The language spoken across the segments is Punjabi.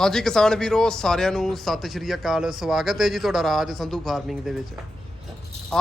ਹਾਂਜੀ ਕਿਸਾਨ ਵੀਰੋ, ਸਾਰਿਆਂ ਨੂੰ ਸਤਿ ਸ਼੍ਰੀ ਅਕਾਲ। ਸਵਾਗਤ ਹੈ ਜੀ ਤੁਹਾਡਾ ਰਾਜ ਸੰਧੂ ਫਾਰਮਿੰਗ ਦੇ ਵਿੱਚ।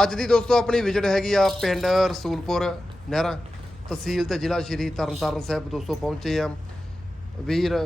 ਅੱਜ ਦੀ ਦੋਸਤੋ ਆਪਣੀ ਵਿਜ਼ਿਟ ਹੈਗੀ ਆ ਪਿੰਡ ਰਸੂਲਪੁਰ ਨਹਿਰਾ। ਤਹਿਸੀਲ ਤੇ ਜ਼ਿਲ੍ਹਾ ਸ਼੍ਰੀ ਤਰਨਤਾਰਨ ਸਾਹਿਬ ਦੋਸਤੋ ਪਹੁੰਚੇ ਆ ਵੀਰ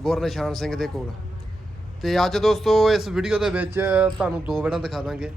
ਗੁਰਨਿਸ਼ਾਨ ਸਿੰਘ ਦੇ ਕੋਲ। ਤੇ ਅੱਜ ਦੋਸਤੋ ਇਸ ਵੀਡੀਓ ਦੇ ਵਿੱਚ ਤੁਹਾਨੂੰ ਦੋ ਵੜਾਂ ਦਿਖਾ ਦਾਂਗੇ।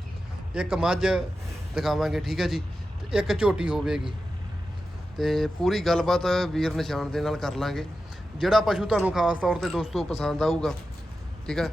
ਇੱਕ ਮੱਝ ਦਿਖਾਵਾਂਗੇ, ਠੀਕ ਹੈ ਜੀ, ਤੇ ਇੱਕ ਝੋਟੀ ਹੋਵੇਗੀ। ਤੇ ਪੂਰੀ ਗੱਲਬਾਤ ਵੀਰ ਨਿਸ਼ਾਨ ਦੇ ਨਾਲ ਕਰ ਲਾਂਗੇ। ਜਿਹੜਾ ਪਸ਼ੂ ਤੁਹਾਨੂੰ ਖਾਸ ਤੌਰ ਤੇ ਦੋਸਤੋ ਪਸੰਦ ਆਊਗਾ, ਠੀਕ ਹੈ?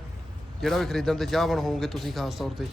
ਜਿਹੜਾ ਵੀ ਖਰੀਦਣ ਤੇ ਚਾਹਵਣ ਹੋਵੋਗੇ ਤੁਸੀਂ ਖਾਸ ਤੌਰ ਤੇ,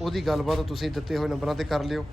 ਉਹਦੀ ਗੱਲਬਾਤ ਤੁਸੀਂ ਦਿੱਤੇ ਹੋਏ ਨੰਬਰਾਂ ਤੇ ਕਰ ਲਿਓ।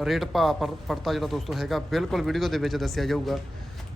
ਰੇਟ ਭਾਅ ਪਰ, ਪੜਤਾ ਜਿਹੜਾ ਦੋਸਤੋ ਹੈਗਾ, ਬਿਲਕੁਲ ਵੀਡੀਓ ਦੇ ਵਿੱਚ ਦੱਸਿਆ ਜਾਊਗਾ।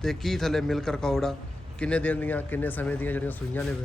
ਤੇ ਕੀ ਥੱਲੇ ਮਿਲਕ ਰਿਕਾਰਡ ਆ, ਕਿੰਨੇ ਦਿਨ ਦੀਆਂ, ਕਿੰਨੇ ਸਮੇਂ ਦੀਆਂ ਜਿਹੜੀਆਂ ਸੂਈਆਂ ਨੇ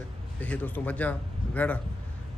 ਇਹ ਦੋਸਤੋ ਮੱਝਾਂ, ਵਹਿੜਾ,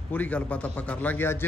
ਪੂਰੀ ਗੱਲਬਾਤ ਆਪਾਂ ਕਰ ਲਾਂਗੇ ਅੱਜ।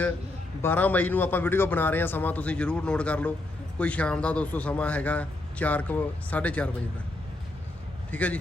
12 ਮਈ ਨੂੰ ਆਪਾਂ ਵੀਡੀਓ ਬਣਾ ਰਹੇ ਹਾਂ, ਸਮਾਂ ਤੁਸੀਂ ਜਰੂਰ ਨੋਟ ਕਰ ਲਓ। ਕੋਈ ਸ਼ਾਮ ਦਾ ਦੋਸਤੋ ਸਮਾਂ ਹੈਗਾ 4 ਕੁ 4:30 ਵਜੇ ਦਾ। ਠੀਕ ਹੈ ਜੀ?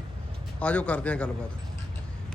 ਆਜੋ ਕਰਦੇ ਹਾਂ ਗੱਲਬਾਤ।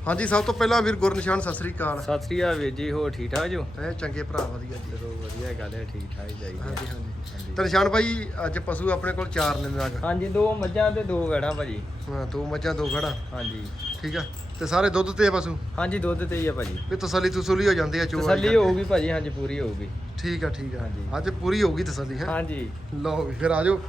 ਹਾਂਜੀ ਸਭ ਤੋਂ ਪਹਿਲਾਂ ਵੀਰ ਗੁਰਨਿਸ਼ਾਨ ਸਤਿ ਸ੍ਰੀ ਅਕਾਲ। ਸਤਿ ਸ੍ਰੀ ਅਕਾਲ ਵੀਰ ਜੀ ਹੋ ਠੀਕ ਠਾਕ ਜੋ? ਐ ਚੰਗੇ ਭਰਾ ਵਧੀਆ ਜੀ। ਚਲੋ ਵਧੀਆ ਗੱਲ ਹੈ ਠੀਕ ਠਾਕ ਹੀ। ਚਾਹੀਦੀ ਹਾਂਜੀ। ਹਾਂਜੀ। ਤਾਂ ਨਿਸ਼ਾਨ ਭਾਈ ਅੱਜ ਪਸ਼ੂ ਆਪਣੇ ਕੋਲ ਚਾਰ ਨੇ ਨਾਗ ਹਾਂਜੀ ਦੋ ਮੱਝਾਂ ਤੇ ਦੋ ਵੈੜਾਂ ਭਾਜੀ। ਹਾਂ ਦੋ ਮੱਝਾਂ ਦੋ ਘੜਾ ਹਾਂਜੀ। ਠੀਕ ਆ? ਤੇ ਸਾਰੇ ਦੁੱਧ ਤੇ ਆ ਪਸ਼ੂ? ਹਾਂਜੀ ਦੁੱਧ ਤੇ ਹੀ ਆ ਭਾਜੀ। ਵੀ ਤਸੱਲੀ ਤਸੂਲੀ ਹੋ ਜਾਂਦੀ ਆ ਚੋ ਤਸੱਲੀ ਹੋਊਗੀ ਭਾਜੀ ਹਾਂਜੀ ਪੂਰੀ ਹੋਊਗੀ। ਠੀਕ ਆ ਠੀਕ ਆ। ਹਾਂਜੀ। ਅੱਜ ਪੂਰੀ ਹੋਊਗੀ ਤਸੱਲੀ ਹੈ? ਹਾਂਜੀ। ਲਓ ਵੀ ਫਿਰ ਆਜੋ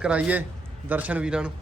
ਕਰਾਈਏ ਦਰਸ਼ਨ ਵੀਰਾਂ ਨੂੰ।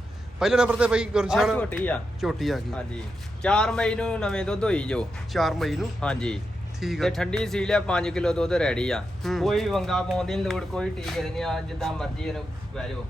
ਪਹਿਲੇ ਨੰਬਰ ਤੇ ਭਾਈ ਆ ਗੁਰਨਿਸ਼ਾਨ ਝੋਟੀ ਆ। ਝੋਟੀ ਆ ਗਈ। ਹਾਂਜੀ। 4 ਮਈ ਨੂੰ ਨਵੇਂ ਦੁੱਧ ਹੋਈ ਜੋ। 4 ਮਈ ਨੂੰ? ਹਾਂਜੀ। ਠੀਕ ਤੇ ਆ ਠੰਡੀ ਸੀ ਲਿਆ 5 ਕਿਲੋ ਦੁੱਧ ਰੈਡੀ ਆ। ਹੂੰ। ਕੋਈ ਵੰਗਾ ਪਾਉਣ ਦੀ ਨੀ ਲੋੜ ਕੋਈ ਟੀਕੇ ਦੀ ਨਹੀਂ ਆ ਜਿੱਦਾਂ ਮਰਜ਼ੀ ਇਹਨੂੰ ਬਹਿ ਜਾਓ।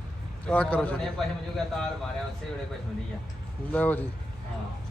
ਆਹ ਕਰੋ ਜੀ। ਨੇ ਪਸ਼ਮ ਜੁਗਾ ਤਾਰ ਮਾਰਿਆ ਉਸੇ ਵੇਲੇ ਪਸ਼ਮ ਦੀ ਆ। ਲਓ ਜੀ। ਹਾਂ।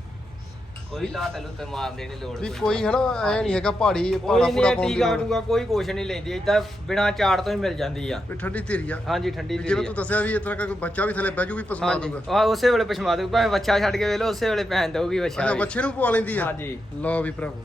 ਕੋਈ ਲਾ ਤਲੂ ਤੇ ਮਾਰਨ ਦੀ ਨਹੀਂ ਲੋੜ ਵੀ ਕੋਈ ਹਨਾ ਐ ਨਹੀਂ ਹੈਗਾ ਪਹਾੜੀ ਕੋਈ ਪਹਾੜਾ ਨਹੀਂ ਪੂਰਾ ਇਹ ਪਾਉਂਦੀ ਟੀਕਾ ਟੂਕਾ ਕੋਈ ਕੁਛ ਨਹੀਂ ਲੈਂਦੀ ਇਦਾਂ ਬਿਨਾ ਚਾੜ ਤੋਂ ਹੀ ਮਿਲ ਜਾਂਦੀ ਆ। ਵੀ ਠੰਡੀ ਧੀਰੀ ਆ। ਹਾਂਜੀ ਠੰਡੀ ਵੀ ਜਿਵੇਂ ਤੂੰ ਦੱਸਿਆ ਵੀ ਇਸ ਤਰ੍ਹਾਂ ਕੋਈ ਬੱਚਾ ਵੀ ਥੱਲੇ ਬਹਿ ਜੂ ਵੀ ਪਸਮਾ ਹਾਂਜੀ। ਦੂਗਾ ਆ ਉਸੇ ਵੇਲੇ ਪਛਮਾ ਦੂ ਭਾਵੇਂ ਬੱਚਾ ਛੱਡ ਕੇ ਵੇਲੋ ਉਸੇ ਵੇਲੇ ਪਹਿਨ ਦਊਗੀ ਬੱਚਾ ਅੱਛਾ ਵੀ। ਬੱਚੇ ਨੂੰ ਪਵਾ ਲੈਂਦੀ ਆ? ਹਾਂਜੀ। ਲਓ ਵੀ ਭਰਾਵੋ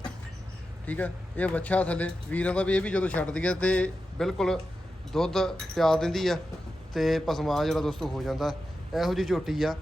ਠੀਕ ਆ? ਇਹ ਬੱਚਾ ਥੱਲੇ ਵੀਰਾਂ ਦਾ ਵੀ ਇਹ ਵੀ ਜਦੋਂ ਛੱਡ ਦਈਏ ਤੇ ਬਿਲਕੁਲ ਦੁੱਧ ਪਿਆ ਦਿੰਦੀ ਆ ਤੇ ਪਸਮਾ ਜਿਹੜਾ ਦੋਸਤੋ ਹੋ ਜਾਂਦਾ। ਇਹੋ ਜੀ ਝੋਟੀ ਆ।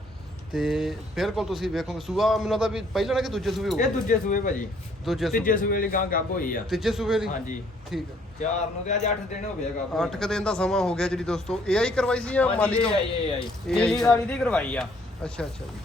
ਤੇ ਬਿਲਕੁਲ ਤੁਸੀਂ ਵੇਖੋਗੇ ਸੂਆ ਮੈਨੂੰ ਤਾਂ ਵੀ ਪਹਿਲਾਂ ਨਾ ਕਿ ਦੂਜੇ ਸੂਏ ਇਹ ਹੋਊ ਦੂਜੇ ਸੂਏ ਭਾਜੀ। ਦੂਜੇ ਤੀਜੇ ਸੂਏ ਵਾਲੀ ਗਾਂ ਗੱਬ ਹੋਈ ਆ। ਤੀਜੇ ਸੂਏ ਦੀ ਹਾਂਜੀ। ਠੀਕ ਆ। ਚਾਰ ਨੂੰ ਤੇ ਅੱਜ 8 ਦਿਨ ਹੋ ਗਏ ਗੱਬ ਅੱਠ ਕੁ ਦਿਨ ਦਾ ਸਮਾਂ ਹੋ ਗਿਆ ਜਿਹੜੀ ਦੋਸਤੋ। ਇਹ ਆਈ ਕਰਵਾਈ ਸੀ ਜਾਂ ਮਾਲੀ ਤੋਂ ਆਈ ਇਹ ਆਈ। ਇਹ ਆਈ ਵਾਲੀ ਦੀ ਕਰਵਾਈ ਆ। ਅੱਛਾ ਅੱਛਾ ਜੀ।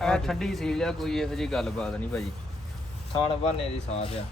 ਐ ਠੰਡੀ ਸੀ ਲਿਆ ਕੋਈ ਇਹੋ ਜੀ ਗੱਲਬਾਤ ਨਹੀਂ ਭਾਜੀ। ਥਾਣ ਬਹਾਨੇ ਦੀ ਸਾਥ ਆ।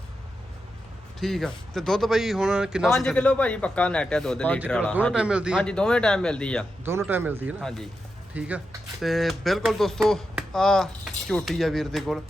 ਠੀਕ ਆ। ਤੇ ਦੁੱਧ ਬਈ ਹੁਣ ਕਿੰਨਾ 5 ਸੀ? ਕਿਲੋ ਭਾਜੀ ਪੱਕਾ ਨੈਟ ਹੈ ਦੁੱਧ ਪੰਜ ਲੀਟਰ ਕਿੱਲੋ, ਵਾਲਾ। ਦੋਨੋਂ ਹਾਂਜੀ। time ਮਿਲਦੀ ਆ? ਹਾਂਜੀ ਦੋਵੇਂ ਟਾਈਮ ਮਿਲਦੀ ਆ। ਦੋਨੋਂ ਟਾਈਮ ਮਿਲਦੀ ਹੈ ਨਾ? ਹਾਂਜੀ। ਠੀਕ ਆ। ਤੇ ਬਿਲਕੁਲ ਦੋਸਤੋ ਆ ਝੋਟੀ ਆ ਵੀਰ ਦੇ ਕੋਲ।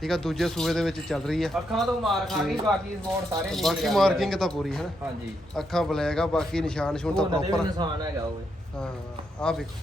ਠੀਕ ਆ ਦੂਜੇ ਸੂਏ ਦੇ ਵਿੱਚ ਚੱਲ ਰਹੀ ਆ। ਅੱਖਾਂ ਤੋਂ ਮਾਰ ਖਾ ਗਈ ਬਾਕੀ ਹੋਰ ਸਾਰੇ ਨੀਲੇ ਬਾਕੀ ਮਾਰਕਿੰਗ ਤਾਂ ਪੂਰੀ ਹੈ ਨਾ ਹਾਂਜੀ। ਅੱਖਾਂ ਬਲੈਕ ਆ ਬਾਕੀ ਨਿਸ਼ਾਨ ਨਿਸ਼ੂਨ ਤਾਂ ਉਹ ਨਦੇ ਵੀ ਪ੍ਰੋਪਰ ਨਿਸ਼ਾਨ ਹੈਗਾ ਉਹ ਹਾਂ ਆ ਵੇਖੋ।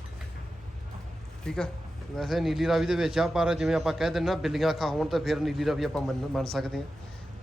ਠੀਕ ਆ ਵੈਸੇ ਨੀਲੀ ਰਾਵੀ ਦੇ ਵਿੱਚ ਆ ਪਰ ਜਿਵੇਂ ਆਪਾਂ ਕਹਿ ਦਿੰਦੇ ਨਾ ਬਿੱਲੀਆਂ ਅੱਖਾਂ ਹੋਣ ਤਾਂ ਫਿਰ ਨੀਲੀ ਰਾਵੀ ਆਪਾਂ ਮੰਨ ਮੰਨ ਸਕਦੇ ਆ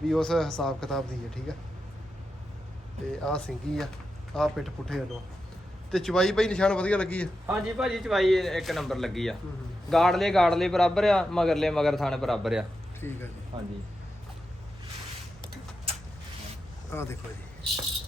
ਵੀ ਉਸ ਹਿਸਾਬ ਕਿਤਾਬ ਦੀ ਹੈ ਠੀਕ ਆ। ਤੇ ਆ ਸਿੰਗੀ ਆ ਆ ਪਿੱਠ ਪੁੱਠੇ ਵੱਲੋਂ। ਤੇ ਚਵਾਈ ਬਈ ਨਿਸ਼ਾਨ ਵਧੀਆ ਲੱਗੀ ਆ? ਹਾਂਜੀ ਭਾਜੀ ਚਵਾਈ ਇੱਕ ਨੰਬਰ ਲੱਗੀ ਆ। ਗਾੜਲੇ ਗਾੜਲੇ ਬਰਾਬਰ ਆ ਮਗਰਲੇ ਮਗਰ ਥਾਣੇ ਬਰਾਬਰ ਆ। ਠੀਕ ਆ ਜੀ। ਹਾਂਜੀ। ਆ ਦੇਖੋ ਜੀ।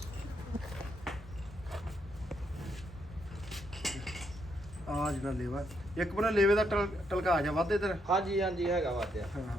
ਆ ਜਿਹੜਾ ਲੇਵਾ ਇੱਕ ਬਣਾ ਲੇਵੇ ਦਾ ਟਲ- ਟਲਕਾ ਜਾ ਵਾਧੇ ਤੇ ਹਾਂਜੀ ਹਾਂਜੀ ਹੈਗਾ ਵਾਤਿਆ ਹਾਂ।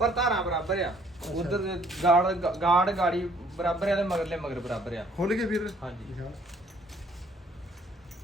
ਪਰ ਧਾਰਾਂ ਬਰਾਬਰ ਆ। ਉਧਰ ਦੇ ਗਾੜ ਗਾੜ ਗਾੜੀ ਬਰਾਬਰ ਆ ਤੇ ਮਗਰਲੇ ਮਗਰ ਬਰਾਬਰ ਆ। ਖੁੱਲ ਗਏ ਵੀਰ ਹਾਂਜੀ।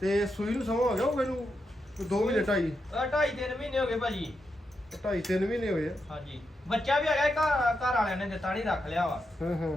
ਤੇ ਸੂਈ ਨੂੰ ਸਮਾਂ ਹੋ ਗਿਆ ਉਹ ਮੈਨੂੰ 2 ਮਹੀਨੇ ਢਾਈ। ਆ ਢਾਈ ਤਿੰਨ ਮਹੀਨੇ ਹੋ ਗਏ ਭਾਜੀ। ਢਾਈ ਤਿੰਨ ਮਹੀਨੇ ਹੋਏ ਆ। ਹਾਂਜੀ। ਬੱਚਾ ਵੀ ਹੈਗਾ ਇਹ ਘਰ ਘਰ ਵਾਲਿਆਂ ਨੇ ਦਿੱਤਾ ਨਹੀਂ ਰੱਖ ਲਿਆ ਵਾ। ਹਾਂ ਹਾਂ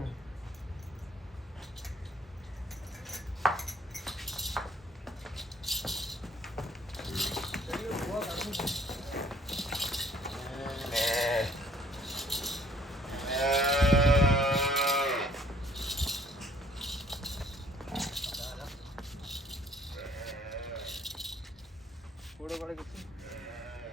ਕੋੜੇ ਕੋੜੇ ਕਿੱਥੇ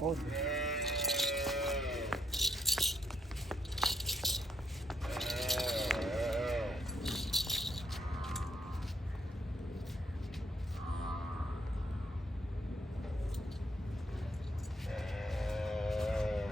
ਉਹ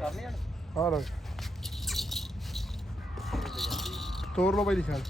ਕਰਨੀ ਆ ਆ ਲਓ ਤੋੜ ਲਓ ਬਾਈ ਨਿਸ਼ਾਨ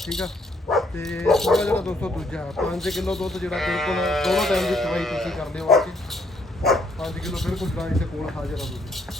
ਠੀਕ ਆ? ਤੇ ਥੋੜਾ ਜਿਹੜਾ ਦੋਸਤੋ ਦੂਜਾ 5 ਕਿਲੋ ਦੁੱਧ ਜਿਹੜਾ ਬਿਲਕੁਲ ਦੋਨੋਂ ਟਾਈਮ ਦੀ ਚਵਾਈ ਤੁਸੀਂ ਕਰਦੇ ਹੋ ਆ 5 ਕਿਲੋ ਬਿਲਕੁਲ ਗਾਂ ਦੇ ਕੋਲ ਹਾਜ਼ਰ ਆ ਤੁਸੀਂ।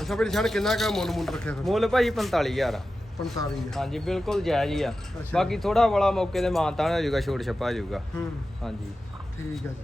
ਅੱਛਾ ਭਾਈ ਨਿਸ਼ਾਨ ਕਿੰਨਾ ਕਾ ਮੁੱਲ ਮੁੱਲ ਰੱਖਿਆ ਫਿਰ? ਮੁੱਲ ਭਾਜੀ 45000 45 ਹੈ ਹਾਂਜੀ ਬਿਲਕੁਲ ਜਾਇਜ਼ ਹੀ ਆ। ਅੱਛਾ। ਬਾਕੀ ਥੋੜਾ ਬੜਾ ਮੌਕੇ ਤੇ ਮਾਨਤਾਨ ਹੋ ਜਾਊਗਾ ਛੋਟ ਛੱਪਾ ਹੋ ਜਾਊਗਾ ਹੂੰ। ਹਾਂਜੀ। ਠੀਕ ਆ ਜੀ।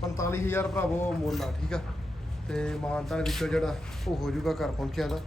45000 ਭਰਾਵੋ ਮੁੱਲ ਆ ਠੀਕ ਆ। ਤੇ ਮਾਨਤਾਨ ਵਿੱਚੋਂ ਜਿਹੜਾ ਉਹ ਹੋ ਜਾਊਗਾ ਘਰ ਪਹੁੰਚਿਆ ਦਾ।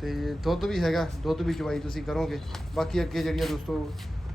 ਤੇ ਦੁੱਧ ਵੀ ਹੈਗਾ ਦੁੱਧ ਵੀ ਚਵਾਈ ਤੁਸੀਂ ਕਰੋਗੇ। ਬਾਕੀ ਅੱਗੇ ਜਿਹੜੀਆਂ ਦੋਸਤੋ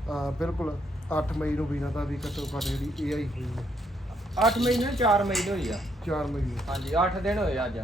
ਅਹ ਬਿਲਕੁਲ 8 ਮਈ ਨੂੰ ਵੀਰਾਂ ਦਾ ਵੀ ਘੱਟੋ ਘੱਟ ਜਿਹੜੀ ਏਆਈ ਹੋਈ ਹੈ 8 ਮਹੀਨੇ 4 ਮਹੀਨੇ ਹੋਈ ਆ। 4 ਮਈ ਨੂੰ ਹਾਂਜੀ 8 ਦਿਨ ਹੋਏ ਅੱਜ।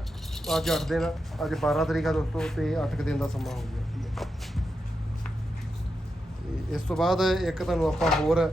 ਅੱਜ 8 ਦਿਨ ਅੱਜ 12 ਤਰੀਕ ਆ ਦੋਸਤੋ ਤੇ 8 ਕੁ ਦਿਨ ਦਾ ਸਮਾਂ ਹੋ ਗਿਆ। ਠੀਕ ਹੈ। ਤੇ ਇਸ ਤੋਂ ਬਾਅਦ ਇੱਕ ਤੁਹਾਨੂੰ ਆਪਾਂ ਹੋਰ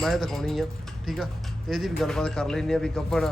ਮੈਂ ਦਿਖਾਉਣੀ ਆ ਠੀਕ ਆ? ਇਹਦੀ ਵੀ ਗੱਲਬਾਤ ਕਰ ਲੈਂਦੇ ਆ ਵੀ ਗੱਬਣ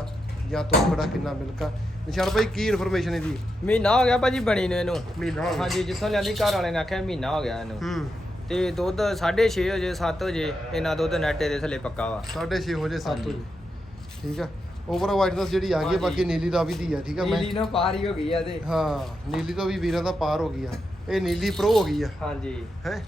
ਜਾਂ ਤੋਕੜਾ ਕਿੰਨਾ ਮਿਲਕਾ। ਨਿਸ਼ਾਨ ਭਾਈ ਕੀ ਇਨਫੋਰਮੇਸ਼ਨ ਇਹਦੀ? ਮਹੀਨਾ ਹੋ ਗਿਆ ਭਾਜੀ ਬਣੀ ਨੂੰ ਇਹਨੂੰ। ਮਹੀਨਾ ਹੋ ਗਿਆ। ਹਾਂਜੀ ਜਿੱਥੋਂ ਲਿਆਂਦੀ ਘਰ ਵਾਲੇ ਨੇ ਆਖਿਆ ਮਹੀਨਾ ਹੋ ਗਿਆ ਇਹਨੂੰ। ਹੂੰ। ਤੇ ਦੁੱਧ 6:30 ਵਜੇ 7 ਵਜੇ ਇਹਨਾਂ ਦੁੱਧ ਨੈਟ ਦੇ ਥੱਲੇ ਪੱਕਾ ਵਾ। 6:30 ਹੋ ਜੇ 7 ਹਾਂਜੀ। ਵਜੇ ਠੀਕ ਆ? ਓਵਰ ਵਾਈਟਨੈਸ ਜਿਹੜੀ ਆ ਗਈ ਆ। ਬਾਕੀ ਨੀਲੀ ਦਾ ਵੀ ਦੀ ਆ ਠੀਕ ਆ? ਮੈਂ ਨੀਲੀ ਨਾ ਪਾਰ ਹੀ ਹੋ ਗਈ ਆ ਤੇ ਹਾਂ ਨੀਲੀ ਤੋਂ ਵੀ ਵੀਰਾਂ ਦਾ ਪਾਰ ਹੋ ਗਈ ਆ। ਇਹ ਨੀਲੀ ਪ੍ਰੋ ਹੋ ਗਈ ਆ। ਹਾਂਜੀ। ਹੈ?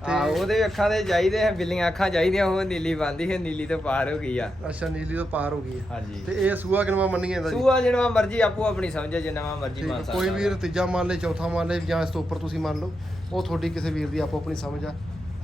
ਆ ਉਹਦੇ ਅੱਖਾਂ ਦੇ ਚਾਹੀਦੇ ਆ ਬਿੱਲੀਆਂ ਅੱਖਾਂ ਚਾਹੀਦੀਆਂ ਉਹ ਨੀਲੀ ਬੰਦੀ ਹੈ ਨੀਲੀ ਤੋਂ ਪਾਰ ਹੋ ਗਈ ਆ। ਅੱਛਾ ਨੀਲੀ ਤੋਂ ਪਾਰ ਹੋ ਗਈ ਆ। ਹਾਂਜੀ। ਤੇ ਇਹ ਸੂਆ ਕਿਨਵਾ ਮੰਨੀਏ ਇਹਦਾ ਜੀ? ਸੂਆ ਜਿਹੜਾ ਮਰਜ਼ੀ ਆਪੋ ਆਪਣੀ ਸਮਝੇ ਜਿੰਨਾ ਮਰਜ਼ੀ ਠੀਕ ਮੰਨ ਸਕਦਾ ਕੋਈ ਵੀਰ ਤੀਜਾ ਮੰਨ ਲੇ ਚੌਥਾ ਮੰਨ ਲੇ ਜਾਂ ਇਸ ਤੋਂ ਉੱਪਰ ਤੁਸੀਂ ਮੰਨ ਲਓ ਉਹ ਤੁਹਾਡੀ ਕਿਸੇ ਵੀਰ ਦੀ ਆਪੋ ਆਪਣੀ ਸਮਝ ਆ।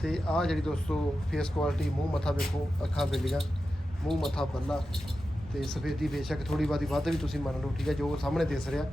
ਤੇ ਆਹ ਜਿਹੜੀ ਦੋਸਤੋ ਫੇਸ ਕੁਆਲਿਟੀ ਮੂੰਹ ਮੱਥਾ ਵੇਖੋ ਅੱਖਾਂ ਬਿੱਲੀਆਂ ਮੂੰਹ ਮੱਥਾ ਬੱਲਾ ਤੇ ਸਫੇਦੀ ਬੇਸ਼ੱਕ ਥੋੜੀ ਬਾਦੀ ਵੱਧ ਵੀ ਤੁਸੀਂ ਮੰਨ ਲਓ ਠੀਕ ਹੈ ਜੋ ਸਾਹਮਣੇ ਦਿਸ ਰਿਹਾ।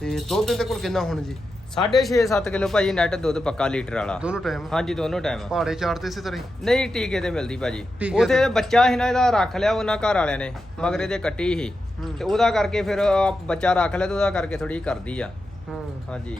ਤੇ ਦੁੱਧ ਇਹਦੇ ਕੋਲ ਕਿੰਨਾ ਹੁਣ ਜੀ? 6.5 7 ਕਿਲੋ ਭਾਜੀ ਨੈਟ ਦੁੱਧ ਪੱਕਾ ਲੀਟਰ ਵਾਲਾ। ਦੋਨੋਂ ਟਾਈਮ ਹਾਂਜੀ ਦੋਨੋਂ ਟਾਈਮ ਪਹਾੜੇ ਚਾਰ ਤੇ ਇਸੇ ਤਰ੍ਹਾਂ ਹੀ? ਨਹੀਂ ਟੀਕੇ ਤੇ ਮਿਲਦੀ ਭਾਜੀ। ਟੀਕੇ? ਬੱਚਾ ਸੀ ਨਾ ਇਹਦਾ ਰੱਖ ਲਿਆ ਉਹਨਾਂ ਘਰ ਵਾਲਿਆਂ ਨੇ ਮਗਰ ਇਹਦੇ ਕੱਟੀ ਸੀ। ਹੂੰ। ਤੇ ਉਹਦਾ ਕਰਕੇ ਫਿਰ ਬੱਚਾ ਰੱਖ ਲਿਆ ਤੇ ਉਹਦਾ ਕਰਕੇ ਥੋੜੀ ਕਰਦੀ ਆ। ਹਾਂ। ਹਾਂਜੀ।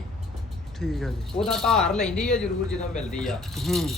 ਠੀਕ ਹੈ ਜੀ। ਉਹਦਾ ਧਾਰ ਲੈਂਦੀ ਆ ਜ਼ਰੂਰ ਜਦੋਂ ਮਿਲਦੀ ਆ। ਹੂੰ।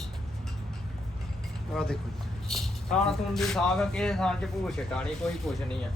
ਆਹ ਦੇਖੋ ਜੀ। ਥਾਣ ਥੂਣ ਦੀ ਸਾਫ਼ ਕਿ ਥਾਣ ਚ ਭੂਰ ਛਟਾਣੀ ਕੋਈ ਕੁਛ ਨਹੀਂ ਆ।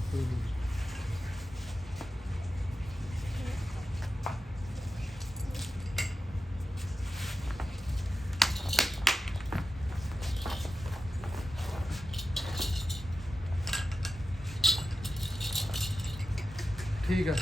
ਠੀਕ ਹੈ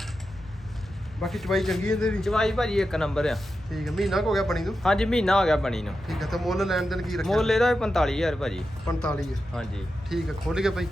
ਬਾਕੀ ਚਵਾਈ ਚੰਗੀ ਇਹਦੇ ਵੀ ਚਵਾਈ ਭਾਜੀ ਇੱਕ ਨੰਬਰ ਆ। ਠੀਕ ਹੈ ਮਹੀਨਾ ਕੁ ਹੋ ਗਿਆ ਬਣੀ ਨੂੰ? ਹਾਂਜੀ ਮਹੀਨਾ ਹੋ ਗਿਆ ਬਣੀ ਨੂੰ। ਠੀਕ ਹੈ ਤੇ ਮੁੱਲ ਲੈਣ ਦੇਣ ਕੀ ਰੱਖਿਆ? ਮੁੱਲ ਇਹਦਾ ਵੀ 45000 ਭਾਜੀ। 45 ਹੈ ਹਾਂਜੀ। ਠੀਕ ਹੈ ਖੋਲ ਗਿਆ ਭਾਈ।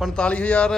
45000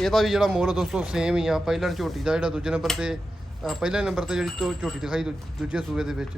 ਇਹਦਾ ਵੀ ਜਿਹੜਾ ਮੁੱਲ ਦੋਸਤੋ ਸੇਮ ਹੀ ਆ। ਪਹਿਲਾਂ ਝੋਟੀ ਦਾ ਜਿਹੜਾ ਦੂਜੇ ਨੰਬਰ ਤੇ ਅ, ਪਹਿਲੇ ਨੰਬਰ ਤੇ ਜਿਹੜੀ ਤੋਂ ਝੋਟੀ ਦਿਖਾਈ ਦੂ- ਦੂਜੇ ਸੂਏ ਦੇ ਵਿੱਚ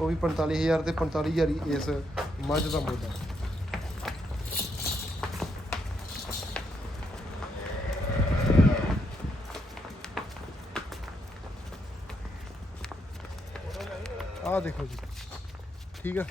ਉਹ ਵੀ 45000 ਤੇ 45000 ਹੀ ਇਸ ਮੱਝ ਦਾ ਮੁੱਲ ਹੈ ਆਹ ਦੇਖੋ ਜੀ। ਠੀਕ ਆ?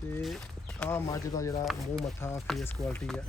ਤੇ ਆਹ ਮੱਝ ਦਾ ਜਿਹੜਾ ਮੂੰਹ ਮੱਥਾ ਫੇਸ ਕੁਆਲਿਟੀ ਆ।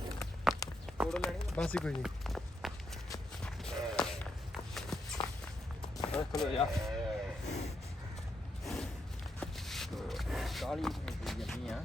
ਫੋਟੋ ਲੈਣੀ ਬਸ ਹੀ ਕੋਈ ਨਹੀਂ। ਰੱਖ ਲੋ ਜਾ ਕਾਲੀ ਜੰਮੀ ਆ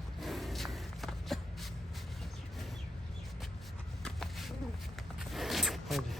ਹਾਂਜੀ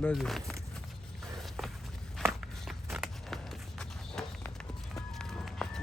ਲਓ ਜੀ।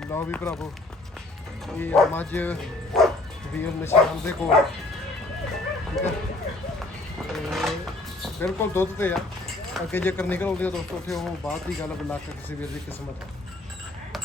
ਲਓ ਵੀ ਭਰਾਵੋ, ਇਹ ਮੱਝ ਵੀਰ ਨਿਸ਼ਾਨ ਦੇ ਕੋਲ। ਠੀਕ ਹੈ? ਬਿਲਕੁਲ ਦੁੱਧ ਤੇ ਆ। ਅੱਗੇ ਜੇਕਰ ਨਿਕਲ ਆਉਂਦੀ ਆ ਦੋਸਤੋ, ਉੱਥੇ ਉਹ ਬਾਅਦ ਦੀ ਗੱਲ ਬਲਾ ਕੇ ਕਿਸੇ ਵੀਰ ਦੀ ਕਿਸਮਤ। ਆ।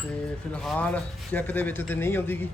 ਤੇ ਫਿਲਹਾਲ ਚੈੱਕ ਦੇ ਵਿੱਚ ਤੇ ਨਹੀਂ ਆਉਂਦੀਗੀ।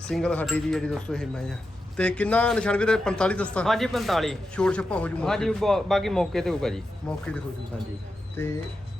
ਸਿੰਗਲ ਹੱਡੀ ਦੀ ਜਿਹੜੀ ਦੋਸਤੋ ਇਹ ਮੈਂ ਆ। ਤੇ ਕਿੰਨਾ ਨਿਸ਼ਾਨ ਵੀਰੇ? 45 ਦਸਤਾ ਹਾਂਜੀ 45 ਛੋੜ ਛੱਪਾ ਹੋ ਜੂ ਹਾਂਜੀ ਬ- ਬਾਕੀ ਮੌਕੇ ਤੇ ਹੋਊਗਾ ਜੀ। ਮੌਕੇ ਤੇ ਹੋ ਜੂ। ਹਾਂਜੀ। ਤੇ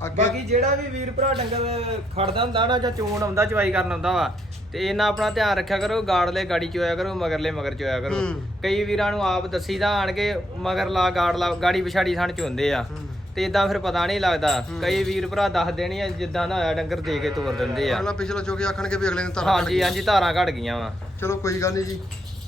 ਅੱਗੇ ਬਾਕੀ ਜਿਹੜਾ ਵੀ ਵੀਰ ਭਰਾ ਡੰਗਰ ਖੜਦਾ ਹੁੰਦਾ ਨਾ ਜਾਂ ਚੋਣ ਆਉਂਦਾ ਚਵਾਈ ਕਰਨ ਆਉਂਦਾ ਵਾ ਤੇ ਇਹਨਾਂ ਆਪਣਾ ਧਿਆਨ ਰੱਖਿਆ ਕਰੋ ਗਾੜਲੇ ਗਾੜੀ ਚੋਇਆ ਕਰੋ ਮਗਰਲੇ ਮਗਰ ਚੋਇਆ ਕਰੋ। ਹੂੰ। ਕਈ ਵੀਰਾਂ ਨੂੰ ਆਪ ਦੱਸੀਦਾ ਆਣ ਕੇ ਮਗਰ ਲਾ ਗਾੜ ਲਾ ਗਾੜੀ ਵਿਛਾੜੀ ਥਣ ਚੁੰਦੇ ਆ। ਹੂੰ। ਤੇ ਇਦਾਂ ਫਿਰ ਪਤਾ ਨਹੀਂ ਲੱਗਦਾ। ਕਈ ਵੀਰ ਭਰਾ ਦੱਸ ਦੇਣੀ ਆ ਜਿੱਦਾਂ ਦਾ ਹੋਇਆ ਡੰਗਰ ਦੇ ਕੇ ਤੋਰ ਦਿੰਦੇ ਆ। ਪਹਿਲਾਂ ਪਿਛਲਾ ਚੋਕੇ ਆਖਣਗੇ ਵੀ ਅਗਲੇ ਨੇ ਧਾਰਾ ਹਾਂਜੀ ਧਾਰਾਂ ਘਟ ਗਈਆਂ ਵਾ। ਚਲੋ ਕੋਈ ਗੱਲ ਨਹੀਂ ਜੀ।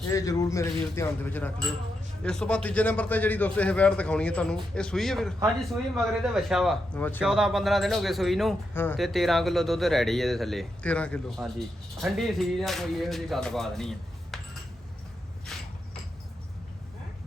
ਇਹ ਜਰੂਰ ਮੇਰੇ ਵੀਰ ਧਿਆਨ ਦੇ ਵਿੱਚ ਰੱਖ ਲਿਓ। ਇਸ ਤੋਂ ਬਾਅਦ ਤੀਜੇ ਨੰਬਰ ਤੇ ਜਿਹੜੀ ਦੋਸਤੋ ਇਹ ਵੈੜ ਦਿਖਾਉਣੀ ਹੈ ਤੁਹਾਨੂੰ। ਇਹ ਸੂਈ ਹੈ ਵੀਰ? ਹਾਂਜੀ ਸੂਈ ਮਗਰੇ ਤੇ ਵੱਛਾ ਵਾ। ਵੱਛਾ। 14 15 ਦਿਨ ਹੋ ਗਏ ਸੂਈ ਨੂੰ। ਹਾਂ। ਤੇ 13 ਕਿਲੋ ਦੁੱਧ ਰੈਡੀ ਇਹਦੇ ਥੱਲੇ। 13 ਕਿਲੋ। ਹਾਂਜੀ। ਠੰਡੀ ਸੀ ਜਾਂ ਕੋਈ ਇਹੋ ਜਿਹੀ ਗੱਲਬਾਤ ਨਹੀਂ ਹੈ।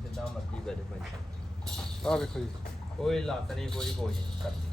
ਜਿੱਦਾਂ ਮਰਜ਼ੀ ਬੈਠੇ ਭਾਈ। ਵੇਖੋ ਜੀ। ਕੋਈ ਲੱਤ ਨਹੀਂ ਕੋਈ ਕੋਈ ਨਹੀਂ ਕਰਦੀ।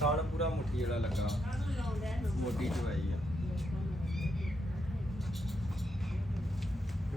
ਸਾਲ ਪੂਰਾ ਮੁੱਠੀ ਵਾਲਾ ਲੱਗਾ ਮੋਟੀ ਚਵਾਈ ਆ।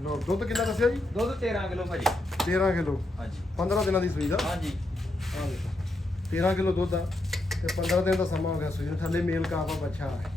ਲੋ ਦੁੱਧ ਕਿੰਨਾ ਦੱਸਿਆ ਜੀ? ਦੁੱਧ 13 ਕਿਲੋ ਭਾਜੀ। 13 ਕਿਲੋ। ਹਾਂਜੀ। 15 ਦਿਨਾਂ ਦੀ ਸੂਈ ਦਾ? ਹਾਂਜੀ। ਆਹ ਵੇਖੋ 13 ਕਿਲੋ ਦੁੱਧ ਆ ਤੇ 15 ਦਿਨ ਦਾ ਸਮਾਂ ਹੋ ਗਿਆ ਸੂਈ ਨੂੰ। ਥੱਲੇ ਮੇਲ ਕਾਫਾ ਬੱਚਾ। ਹੈ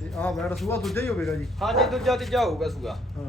ਤੇ ਆਹ ਵੈੜ ਸੂਆ ਦੂਜਾ ਹੀ ਹੋਵੇਗਾ ਜੀ। ਹਾਂਜੀ ਦੂਜਾ ਤੀਜਾ ਹੋਊਗਾ ਸੂਗਾ ਹਾਂ।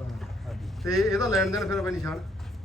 ਹਾਂਜੀ। ਤੇ ਇਹਦਾ ਲੈਣ ਦੇਣ ਫਿਰ ਬਈ ਨਿਸ਼ਾਨ?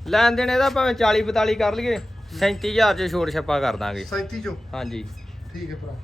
ਲੈਣ ਦੇਣ ਇਹਦਾ ਭਾਵੇਂ 40 42 ਕਰ ਲਈਏ। 37000 ਚ ਛੋੜ ਛੱਪਾ ਕਰ ਦਾਂਗੇ। 37 ਚੋਂ? ਹਾਂਜੀ। ਠੀਕ ਹੈ ਭਰਾ।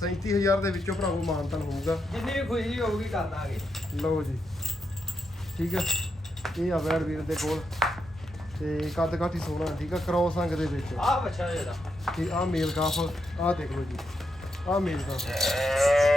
37000 ਦੇ ਵਿੱਚੋਂ ਭਰਾਵੋ ਮਾਨਤਨ ਹੋਊਗਾ। ਜਿੰਨੀ ਵੀ ਖੁਸ਼ੀ ਹੋਊਗੀ ਕਰ ਦਾਂਗੇ ਲਓ ਜੀ। ਠੀਕ ਹੈ। ਇਹ ਆ ਵੈੜ ਵੀਰ ਦੇ ਕੋਲ। ਤੇ ਕੱਦ ਕਾਠੀ ਸੋਹਣਾ ਠੀਕ ਆ ਕ੍ਰੋਸ ਅੰਗ ਦੇ ਵਿੱਚ। ਆਹ ਬੱਚਾ ਇਹਦਾ ਤੇ ਆਹ ਮੇਲ ਕਾਫ ਆਹ ਦੇਖ ਲਓ ਜੀ। ਆਹ ਮੇਲ ਕਾਫ।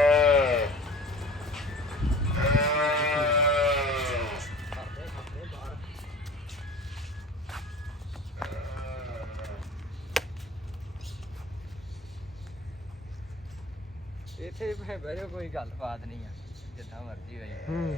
ਇੱਥੇ ਬਹਿ ਬਹਿ ਜਾਓ, ਕੋਈ ਗੱਲ ਬਾਤ ਨਹੀਂ ਆ। ਜਿੱਦਾਂ ਮਰਜ਼ੀ ਹੋਈ। ਹੂੰ।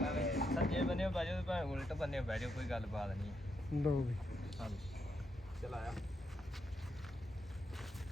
ਭਾਵੇਂ ਸੱਜੇ ਬੰਨੇ ਤੇ ਭਾਵੇਂ ਉਲਟ ਬੰਨੇ ਬਹਿ ਜਾਓ ਕੋਈ ਗੱਲ ਬਾਤ ਨਹੀਂ। ਲਓ ਵੀ। ਹਾਂਜੀ। ਚਲਾਇਆ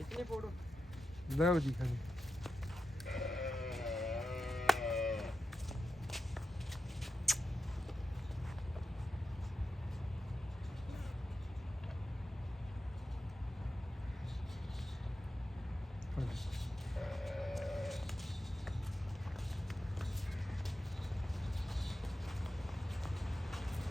ਕਿੰਨੀ ਫੋਟੋ ਲਓ ਜੀ ਹਾਂਜੀ।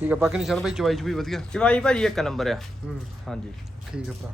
ਠੀਕ ਆ ਬਾਕੀ ਨਿਸ਼ਾਨ ਭਾਈ ਚਵਾਈ ਚ ਵੀ ਵਧੀਆ। ਚਵਾਈ ਭਾਜੀ ਇੱਕ ਨੰਬਰ ਆ। ਹੂੰ। ਹਾਂਜੀ। ਠੀਕ ਆ ਭਰਾ।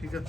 ਠੀਕ ਆ।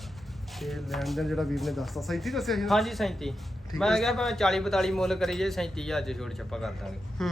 ਤੇ ਲੈਣ ਦੇਣ ਜਿਹੜਾ ਵੀਰ ਨੇ ਦੱਸਤਾ ਸਹੀ ਸੀ ਦੱਸਿਆ ਸੀ? ਹਾਂਜੀ 37 ਠੀਕ ਮੈਂ। ਕਿਹਾ ਭਾਵੇਂ 40 42 ਮੁੱਲ ਕਰੀਏ 37000 ਚ ਛੋੜ ਛੱਪਾ ਕਰ ਦਾਂਗੇ। ਹੂੰ।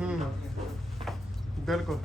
ਹੂੰ। ਬਿਲਕੁਲ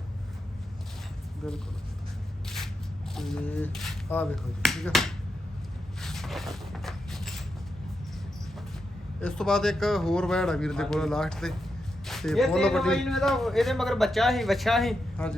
ਤੇ ਆ ਵੇਖੋ ਜੀ ਠੀਕ ਆ। ਇਸ ਤੋਂ ਬਾਅਦ ਇੱਕ ਹੋਰ ਵੈੜ ਆ ਵੀਰ ਦੇ ਕੋਲ ਲਾਸਟ ਤੇ। ਤੇ ਇਹ ਫੁੱਲ 3 ਮਈ ਵੱਡੀ ਨੂੰ ਇਹਦਾ ਇਹਦੇ ਮਗਰ ਬੱਚਾ ਸੀ ਵੱਛਾ ਸੀ।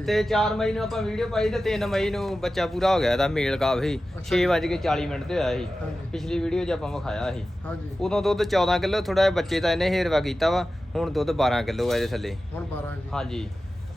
ਤੇ 4 ਮਈ ਨੂੰ ਆਪਾਂ ਵੀਡੀਓ ਪਾਈ ਤੇ 3 ਮਈ ਨੂੰ ਬੱਚਾ ਪੂਰਾ ਹੋ ਗਿਆ ਇਹਦਾ ਮੇਲ ਕਾਫ ਸੀ। ਅੱਛਾ। 6:40 ਮਿੰਟ ਤੇ ਹੋਇਆ ਸੀ। ਪਿਛਲੀ ਵੀਡੀਓ 'ਚ ਆਪਾਂ ਵਿਖਾਇਆ ਸੀ। ਹਾਂਜੀ। ਉਦੋਂ ਦੁੱਧ 14 ਕਿਲੋ ਥੋੜਾ ਜਿਹਾ ਬੱਚੇ ਤਾਂ ਇਹਨੇ ਹੇਰਵਾ ਕੀਤਾ ਵਾ। ਹੁਣ ਦੁੱਧ 12 ਕਿਲੋ ਆ ਇਹਦੇ ਥੱਲੇ। ਹੁਣ 12 ਜੀ। ਹਾਂਜੀ।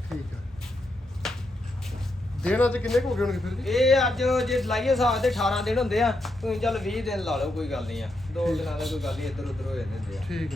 ਠੀਕ ਆ। ਦਿਨਾਂ ਚ ਕਿੰਨੇ ਕੁ ਹੋ ਗਏ ਹੋਣਗੇ ਫਿਰ ਜੀ? ਇਹ ਅੱਜ ਜੇ ਲਾਈਏ ਸਾਲ ਦੇ 18 ਦਿਨ ਹੁੰਦੇ ਆ ਤੁਸੀਂ ਚੱਲ 20 ਦਿਨ ਲਾ ਲਓ ਕੋਈ ਗੱਲ ਨਹੀਂ ਆ। ਦੋ। ਦਿਨਾਂ ਦਾ ਕੋਈ ਗੱਲ ਨਹੀਂ ਇੱਧਰ ਉੱਧਰ ਹੋ ਜਾਂਦੇ ਹੁੰਦੇ ਆ। ਠੀਕ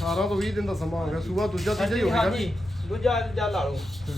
18 ਤੋਂ 20 ਦਿਨ ਦਾ ਸਮਾਂ ਹੋ ਗਿਆ ਦੂਜਾ ਤੀਜਾ ਹੀ ਹੋ ਗਿਆ ਹਾਂਜੀ ਦੂਜਾ ਦੂਜਾ ਲਾ ਲਓ। ਹੂੰ।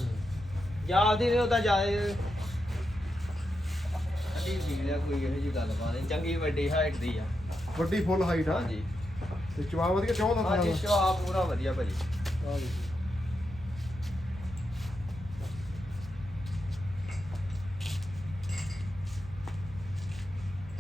ਜਾਂਦੀ ਨੇ ਉਹ ਤਾਂ ਜਾਏ ਅੱਡੀ ਲਿਆ ਕੋਈ ਇਹੋ ਜੀ ਗੱਲ ਬਾਤ ਨਹੀਂ। ਚੰਗੀ ਵੱਡੀ ਹਾਈਟ ਦੀ ਆ। ਵੱਡੀ ਫੁੱਲ ਹਾਈਟ ਆ। ਹਾਂਜੀ। ਤੇ ਚਵਾ ਵਧੀਆ ਚੌਂ ਦਾ ਹਾਂਜੀ ਸ਼ਵਾ ਪੂਰਾ ਵਧੀਆ ਭਾਜੀ ਆ ਦੇਖੋ।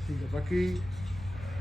ਠੀਕ ਹੈ ਬਾਕੀ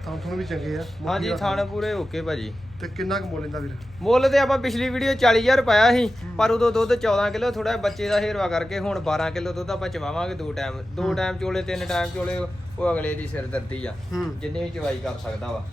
ਤਾਂ ਤੁਹਾਨੂੰ ਵੀ ਚੰਗੇ ਆ ਹਾਂਜੀ ਦਾ ਥਾਣ ਪੂਰੇ ਓਕੇ ਭਾਜੀ। ਤੇ ਕਿੰਨਾ ਕੁ ਮੁੱਲ ਇਹਦਾ ਵੀਰ? ਮੁੱਲ ਤੇ ਆਪਾਂ ਪਿਛਲੀ ਵੀਡੀਓ 40000 ਪਾਇਆ ਸੀ ਪਰ ਉਦੋਂ ਦੁੱਧ 14 ਕਿਲੋ ਥੋੜਾ ਬੱਚੇ ਦਾ ਹੇਰਵਾ ਕਰਕੇ ਹੁਣ 12 ਕਿਲੋ ਦੁੱਧ ਆਪਾਂ ਚਵਾਵਾਂਗੇ ਦੋ ਟਾਈਮ ਦੋ। ਟਾਈਮ ਚੋਲੇ ਤਿੰਨ ਟਾਈਮ ਚੋਲੇ ਉਹ ਅਗਲੇ ਦੀ ਸਿਰਦਰਦੀ ਆ ਜਿੰਨੇ ਵੀ ਚਵਾਈ ਕਰ ਸਕਦਾ ਵਾ।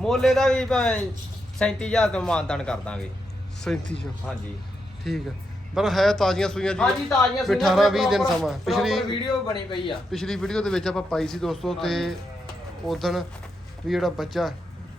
ਮੁੱਲ ਇਹਦਾ ਵੀ ਭਾਵੇਂ 37000 ਤੋਂ ਮਾਨਤਾਨ ਕਰ ਦਾਂਗੇ। 3700 ਹਾਂਜੀ। ਠੀਕ ਹੈ ਪਰ ਹੈ ਤਾਜ਼ੀਆਂ ਸੂਈਆਂ ਜੀ ਹਾਂਜੀ ਤਾਜ਼ੀਆਂ ਵੀ 18 20 ਦਿਨ ਸਮਾਂ ਪਿਛਲੀ ਵੀਡੀਓ ਬਣੀ ਪਈ ਆ। ਪਿਛਲੀ ਵੀਡੀਓ ਦੇ ਵਿੱਚ ਆਪਾਂ ਪਾਈ ਸੀ ਦੋਸਤੋ ਤੇ ਉਦੋਂ ਵੀ ਜਿਹੜਾ ਬੱਚਾ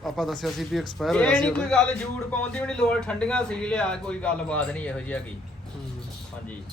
ਆਪਾਂ ਦੱਸਿਆ ਸੀ ਵੀ ਐਕਸਪਾਇਰ ਹੋਇਆ ਇਹ ਸੀ ਨਹੀਂ ਕੋਈ। ਗੱਲ ਝੂਠ ਪਾਉਣ ਦੀ ਵੀ ਨਹੀਂ ਲੋੜ ਠੰਡੀਆਂ ਸੀ ਲਿਆ ਕੋਈ ਗੱਲਬਾਤ ਨਹੀਂ ਇਹੋ ਜਿਹੀ ਹੈਗੀ। ਹੂੰ। ਹਾਂਜੀ।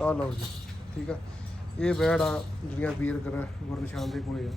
ਆਹ ਲਓ ਜੀ ਠੀਕ ਆ। ਇਹ ਬੈੜ ਆ ਜਿਹੜੀਆਂ ਵੀਰ ਕਰ ਗੁਰਨਿਸ਼ਾਨ ਦੇ ਕੋਲੇ ਆ।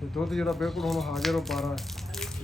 ਤੇ ਦੁੱਧ ਜਿਹੜਾ ਬਿਲਕੁਲ ਹੁਣ ਹਾਜ਼ਰ ਹੋ 12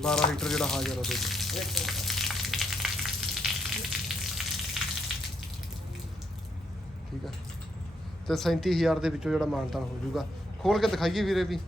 12 ਲੀਟਰ ਜਿਹੜਾ ਹਾਜ਼ਰ ਆ ਦੁੱਧ। ਠੀਕ ਆ। ਤੇ 37000 ਦੇ ਵਿੱਚੋਂ ਜਿਹੜਾ ਮਾਨਤਾਨ ਹੋ ਜਾਊਗਾ ਖੋਲ ਕੇ ਦਿਖਾਈਏ ਵੀਰੇ ਵੀ।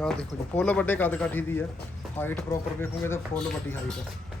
ਆਹ ਦੇਖੋ ਜੀ, ਫੁੱਲ ਵੱਡੇ ਕੱਦ ਕਾਠੀ ਦੀ ਆ। ਹਾਈਟ ਪ੍ਰੋਪਰ ਵੇਖੋਗੇ ਤਾਂ ਫੁੱਲ ਵੱਡੀ ਹਾਈਟ ਆ।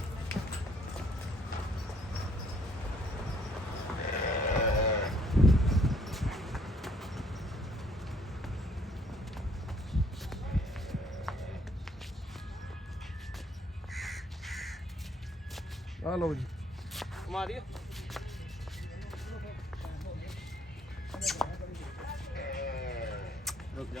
ਰੁਕ ਜਾ।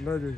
ਲਓ ਜੀ।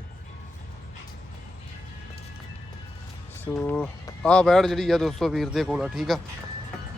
ਸੋ, ਆਹ ਵੈੜ ਜਿਹੜੀ ਆ ਦੋਸਤੋ ਵੀਰ ਦੇ ਕੋਲ ਆ, ਠੀਕ ਆ?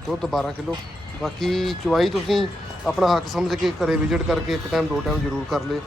ਦੁੱਧ 12 ਕਿਲੋ। ਬਾਕੀ ਚੁਆਈ ਤੁਸੀਂ ਆਪਣਾ ਹੱਕ ਸਮਝ ਕੇ ਘਰੇ ਵਿਜ਼ਿਟ ਕਰਕੇ ਇੱਕ ਟਾਈਮ ਦੋ ਟਾਈਮ ਜ਼ਰੂਰ ਕਰ ਲਿਓ।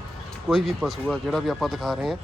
ਕੋਈ ਵੀ ਪਸ਼ੂ ਆ, ਜਿਹੜਾ ਵੀ ਆਪਾਂ ਦਿਖਾ ਰਹੇ ਆ।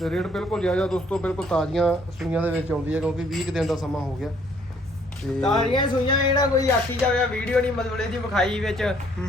ਤੇ ਰੇਟ ਬਿਲਕੁਲ ਜਾਇਜ਼ ਆ ਦੋਸਤੋ, ਬਿਲਕੁਲ ਤਾਜ਼ੀਆਂ ਸੂਈਆਂ ਦੇ ਵਿੱਚ ਆਉਂਦੀ ਹੈ ਕਿਉਂਕਿ 20 ਕੁ ਦਿਨ ਦਾ ਸਮਾਂ ਹੋ ਗਿਆ। ਤਾਲੀਆਂ ਸੂਈਆਂ ਜਿਹੜਾ ਕੋਈ ਆਖੀ ਜਾਵੇ ਵੀਡੀਓ ਨਹੀਂ ਮਤਲਬ ਇਹਦੀ ਵਿਖਾਈ ਵਿੱਚ।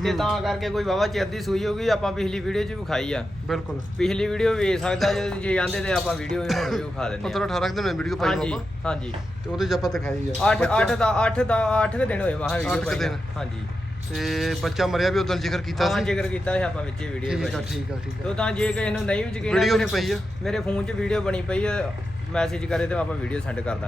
ਤੇ ਤਾਂ ਕਰਕੇ ਕੋਈ ਵਾਵਾ ਚਿਰ ਦੀ ਸੂਈ ਹੋਗੀ ਆਪਾਂ ਪਿਛਲੀ ਵੀਡੀਓ 'ਚ ਵਿਖਾਈ ਆ। ਬਿਲਕੁਲ। ਪਿਛਲੀ ਵੀਡੀਓ ਵੇਖ ਸਕਦਾ ਜੇ ਜੇ ਆਂਦੇ ਤੇ ਆਪਾਂ ਵੀਡੀਓ ਹੁਣ ਵੀ ਵਿਖਾ ਦਿੰਦੇ 15 18 ਕੁ ਦਿਨ ਵੀਡੀਓ ਆ ਪਾਈ ਆਪਾਂ ਹਾਂਜੀ। ਤੇ ਉਹਦੇ 'ਚ ਆਪਾਂ ਦਿਖਾਈ ਆ। 8 8 ਦਾ 8 ਦਾ 8 ਦਿਨ ਹੋਏ ਵਾਹ ਵੀਡੀਓ ਪਾਈ। ਹਾਂਜੀ। ਤੇ ਬੱਚਾ ਮਰਿਆ ਵੀ ਉਦੋਂ ਜ਼ਿਕਰ ਕੀਤਾ ਹਾਂ ਸੀ? ਜ਼ਿਕਰ ਕੀਤਾ ਸੀ ਆਪਾਂ ਵਿੱਚ ਵੀਡੀਓ ਠੀਕ ਆ ਠੀਕ ਆ ਠੀਕ ਆ। ਤੋ ਤਾਂ ਜੇ ਕਿਸੇ ਨੂੰ ਨਹੀਂ ਵੀ ਯਕੀਨ ਵੀਡੀਓ ਆ, ਪਈ ਆ? ਮੇਰੇ ਫੋਨ 'ਚ ਵੀਡੀਓ ਬਣੀ ਪਈ ਆ। ਮੈਸੇਜ ਕਰੇ ਤੇ ਆਪਾਂ ਵੀਡੀਓ ਸੈਂਡ ਕਰ ਦਾਂਗੇ।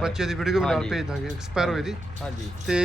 ਬੱਚੇ ਦੀ ਵੀਡੀਓ ਵੀ ਨਾਲ ਹਾਂਜੀ। ਭੇਜ ਦਾਂਗੇ ਐਕਸਪਾਇਰ ਹੋਏ ਦੀ। ਹਾਂਜੀ। ਤੇ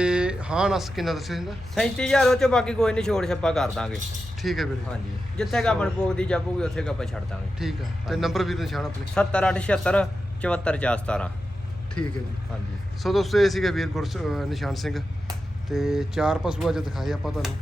ਹਾਂ ਨਸ ਕਿੰਨਾ ਦੱਸਿਆ ਜਾਂਦਾ 37000 ਉਹ 'ਚ ਬਾਕੀ ਕੋਈ ਨਹੀਂ ਛੋੜ ਛੱਪਾ ਕਰ ਦਾਂਗੇ। ਠੀਕ ਹੈ ਵੀਰੇ। ਹਾਂਜੀ। ਜਿੱਥੇ ਕਾ ਪੋਗ ਦੀ ਜਾਪੂਗੀ ਉੱਥੇ ਕਾ ਆਪਾਂ ਛੱਡ ਦਾਂਗੇ। ਠੀਕ ਆ। ਤੇ ਨੰਬਰ ਵੀਰ ਨਿਸ਼ਾਨ ਆਪਣੇ। 70876 74417 ਠੀਕ ਹੈ ਜੀ। ਹਾਂਜੀ। ਸੋ ਦੋਸਤੋ ਇਹ ਸੀਗੇ ਵੀਰ ਗੁਰ ਨਿਸ਼ਾਨ ਸਿੰਘ। ਤੇ ਚਾਰ ਪਸ਼ੂ ਅੱਜ ਦਿਖਾਏ ਆਪਾਂ ਤੁਹਾਨੂੰ।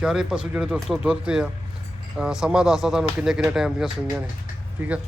ਚਾਰੇ ਪਸ਼ੂ ਜਿਹੜੇ ਦੋਸਤੋ ਦੁੱਧ ਤੇ ਆ। ਅ, ਸਮਾਂ ਦੱਸਦਾ ਤੁਹਾਨੂੰ ਕਿੰਨੇ ਕਿੰਨੇ ਟਾਈਮ ਦੀਆਂ ਸੂਈਆਂ ਨੇ। ਠੀਕ ਆ?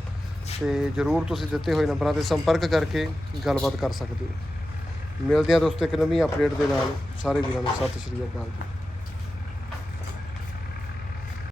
ਤੇ ਜਰੂਰ ਤੁਸੀਂ ਦਿੱਤੇ ਹੋਏ ਨੰਬਰਾਂ ਤੇ ਸੰਪਰਕ ਕਰਕੇ ਗੱਲਬਾਤ ਕਰ ਸਕਦੇ ਹੋ। ਮਿਲਦੇ ਹਾਂ ਦੋਸਤੋ ਇੱਕ ਨਵੀਂ ਅਪਡੇਟ ਦੇ ਨਾਲ। ਸਾਰੇ ਵੀਰਾਂ ਨੂੰ ਸਤਿ ਸ਼੍ਰੀ ਅਕਾਲ ਜੀ।